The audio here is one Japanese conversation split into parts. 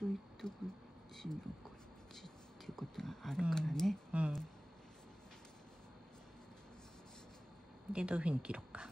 ち置いとこっちのこっちっていうことがあるからね、うん。でどういうふうに切ろうか。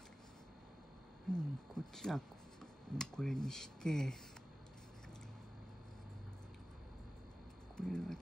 うん、こっちはここれにして。これは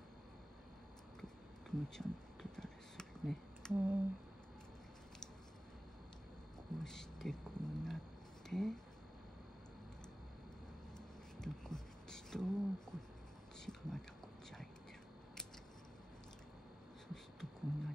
とともちゃんとだれするね。うんこうしてこうなってでこっちとこっちがまだこっち入ってる。そうするとこうなっ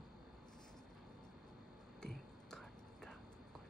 てからこっ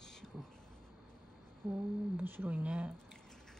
ちをおお面白いね。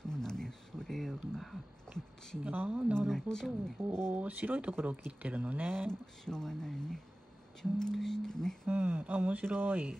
そうだねそれがこっちにああこうなるほど。おお白いところを切ってるのね。しょうがないね。ちょんとしてね。うん。あ面白い。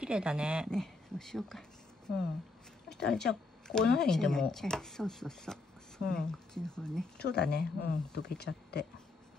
綺麗だね。ね。そうしようか。うん。そしたらじゃあこの辺にでも。そうそうそうそう。ね、うん。こっちの方ね。そうだね。うん。溶けちゃって。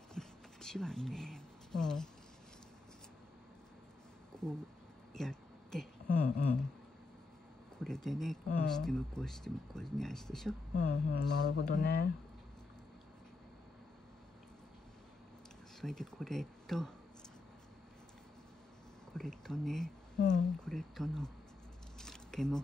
こっちはねうん。こうやって。うんうん。これでねこうんうしてもこうしてもこうにあしてでしょうんうんなるほどねそれでこれとこれとねうんこれとの毛も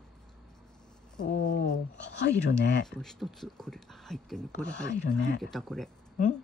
おお入るね。そう一つこれ入ってる。のこれ入入るね。入ってたこれ。うん？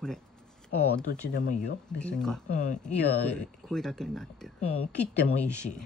これ。ああどっちでもいいよ。別に。うん。いや。これこれだけになってる。うん切ってもいいし